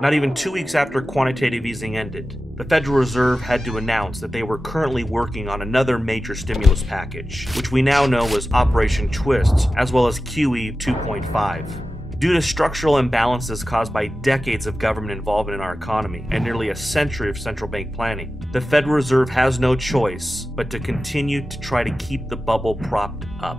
Not even two weeks after quantitative easing ended, the Federal Reserve had to announce that they were currently working on another major stimulus package, which we now know was Operation Twist, as well as QE 2.5. Due to structural imbalances caused by decades of government involvement in our economy and nearly a century of central bank planning, the Federal Reserve has no choice but to continue to try to keep the bubble propped up.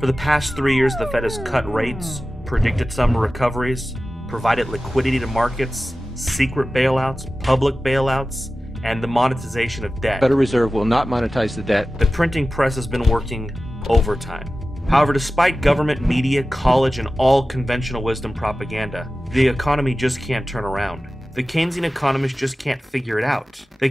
For the past three years, the Fed has cut rates, predicted some recoveries, provided liquidity to markets, secret bailouts, public bailouts, and the monetization of debt. Federal Reserve will not monetize the debt. The printing press has been working overtime. However, despite government, media, college, and all conventional wisdom propaganda, the economy just can't turn around. The Keynesian economists just can't figure it out. They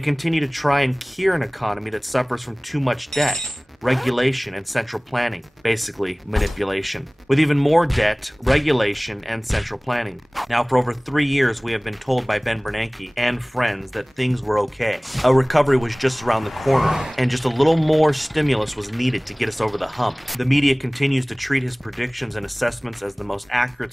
continue to try and cure an economy that suffers from too much debt, regulation, and central planning, basically manipulation. With even more debt, regulation, and central planning. Now, for over three years, we have been told by Ben Bernanke and friends that things were okay. A recovery was just around the corner, and just a little more stimulus was needed to get us over the hump. The media continues to treat his predictions and assessments as the most accurate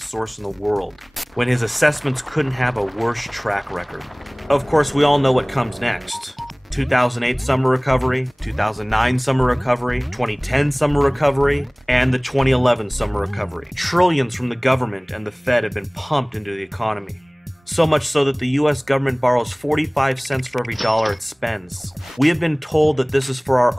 source in the world, when his assessments couldn't have a worse track record. Of course, we all know what comes next. 2008 summer recovery, 2009 summer recovery, 2010 summer recovery, and the 2011 summer recovery. Trillions from the government and the Fed have been pumped into the economy. So much so that the US government borrows 45 cents for every dollar it spends. We have been told that this is for our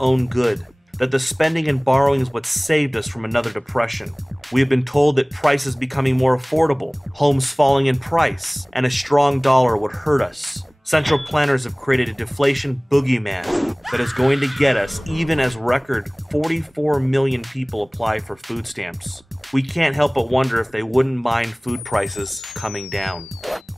own good, that the spending and borrowing is what saved us from another depression. We have been told that prices becoming more affordable, homes falling in price, and a strong dollar would hurt us. Central planners have created a deflation boogeyman that is going to get us even as record 44 million people apply for food stamps. We can't help but wonder if they wouldn't mind food prices coming down.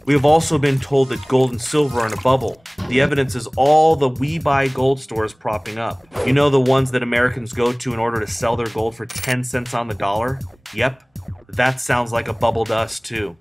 We have also been told that gold and silver are in a bubble. The evidence is all the We Buy Gold stores propping up. You know the ones that Americans go to in order to sell their gold for 10 cents on the dollar? Yep, that sounds like a bubble to us too.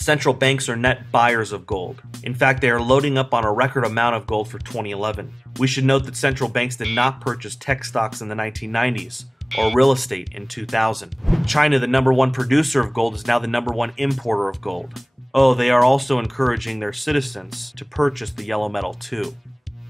Central banks are net buyers of gold. In fact, they are loading up on a record amount of gold for 2011. We should note that central banks did not purchase tech stocks in the 1990s or real estate in 2000. China, the number one producer of gold, is now the number one importer of gold. Oh, they are also encouraging their citizens to purchase the yellow metal too.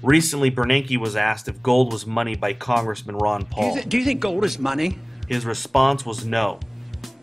Recently, Bernanke was asked if gold was money by Congressman Ron Paul. Do you, th- do you think gold is money? His response was no.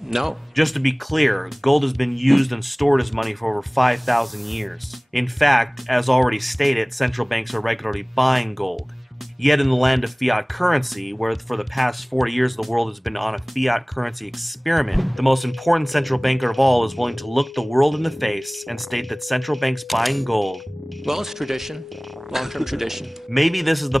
No. Just to be clear, gold has been used and stored as money for over 5,000 years. In fact, as already stated, central banks are regularly buying gold. Yet in the land of fiat currency, where for the past 40 years the world has been on a fiat currency experiment, the most important central banker of all is willing to look the world in the face and state that central banks buying gold. Well, it's tradition, long term tradition. Maybe this is the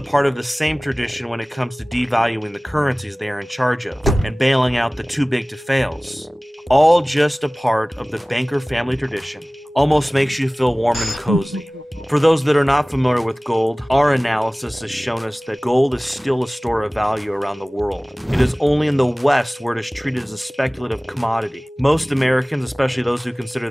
part of the same tradition when it comes to devaluing the currencies they are in charge of and bailing out the too big to fails. All just a part of the banker family tradition. Almost makes you feel warm and cozy. For those that are not familiar with gold, our analysis has shown us that gold is still a store of value around the world. It is only in the West where it is treated as a speculative commodity. Most Americans, especially those who consider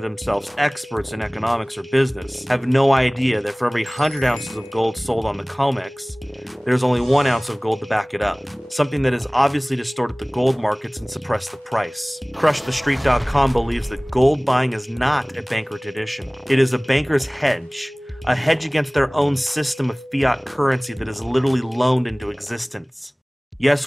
themselves experts in economics or business, have no idea that for every 100 ounces of gold sold on the COMEX, there's only one ounce of gold to back it up. Something that has obviously distorted the gold markets and suppressed the price. CrushTheStreet.com believes that gold buying is not a banker tradition. It is a banker's hedge a hedge against their own system of fiat currency that is literally loaned into existence. Yes,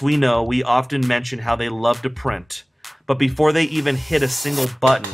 we know, we often mention how they love to print, but before they even hit a single button,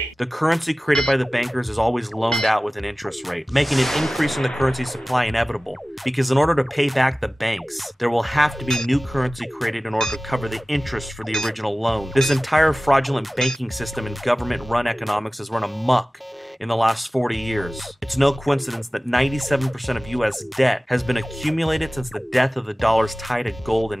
the currency created by the bankers is always loaned out with an interest rate, making an increase in the currency supply inevitable. Because in order to pay back the banks, there will have to be new currency created in order to cover the interest for the original loan. This entire fraudulent banking system and government run economics has run amok in the last 40 years. It's no coincidence that 97% of US debt has been accumulated since the death of the dollar's tie to gold in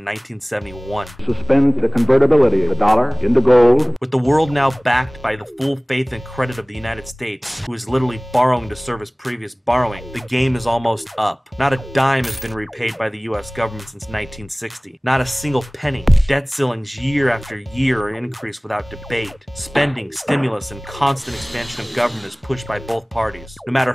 1971. Suspend the convertibility of the dollar into gold. With the world now backed by the full faith and credit of the United States, who is literally borrowing to service previous borrowing, the game is almost up. Not a dime has been repaid by the US government since 1960. Not a single penny. Debt ceilings year after year are increased without debate. Spending, stimulus, and constant expansion of government is pushed by both parties. No matter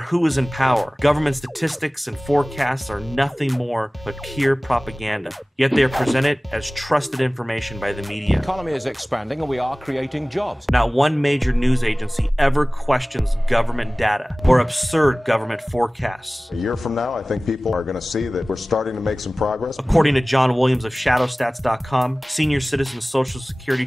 who is in power, government statistics and forecasts are nothing more but pure propaganda. Yet they are presented as trusted information by the media. The economy is expanding and we are creating jobs. Not one major news agency ever questions government data or absurd government forecasts. A year from now, I think people are going to see that we're starting to make some progress. According to John Williams of ShadowStats.com, senior citizens' social security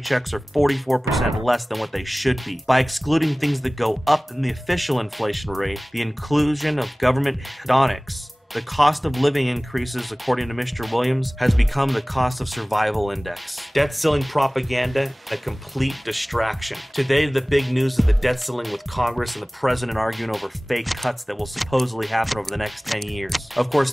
checks are 44% less than what they should be. By excluding things that go up in the official inflation rate, the inclusion of government hedonics, the cost of living increases, according to Mr. Williams, has become the cost of survival index. Debt ceiling propaganda, a complete distraction. Today, the big news is the debt ceiling with Congress and the president arguing over fake cuts that will supposedly happen over the next 10 years. Of course,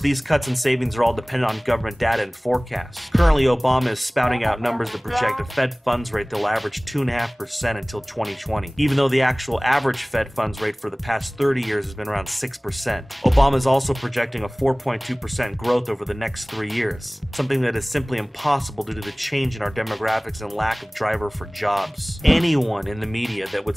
these cuts and savings are all dependent on government data and forecasts. Currently, Obama is spouting out numbers that project a Fed funds rate that will average 2.5% until 2020, even though the actual average Fed funds rate for the past 30 years has been around 6%. Obama is also projecting a 4.2% growth over the next three years, something that is simply impossible due to the change in our demographics and lack of driver for jobs. Anyone in the media that would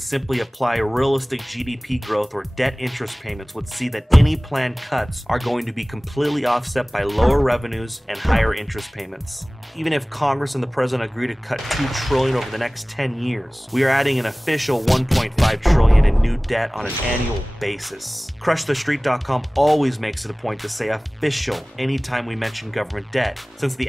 simply apply realistic GDP growth or debt interest payments would see that any planned cuts are going to be completely offset by lower revenues and higher interest payments. Even if Congress and the president agree to cut 2 trillion over the next 10 years, we are adding an official 1.5 trillion in new debt on an annual basis. CrushTheStreet.com always makes it a point to say official anytime we mention government debt, since the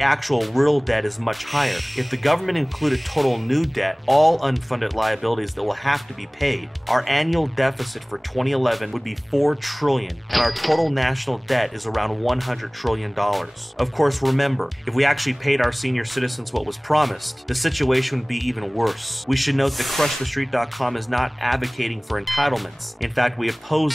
actual real debt is much higher. If the government included total new debt, all unfunded liabilities that will have to be paid, our annual deficit for 2011 would be 4 trillion, and our total national debt is around 100 trillion dollars. Of course, remember, if we actually paid our senior citizens what was promised, the situation would be even worse. We should note that CrushTheStreet.com is not advocating for entitlements. In fact, we oppose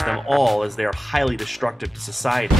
them all as they are highly destructive to society.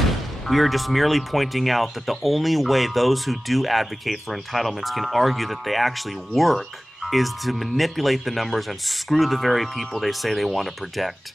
We are just merely pointing out that the only way those who do advocate for entitlements can argue that they actually work is to manipulate the numbers and screw the very people they say they want to protect.